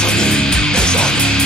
Gasoline is on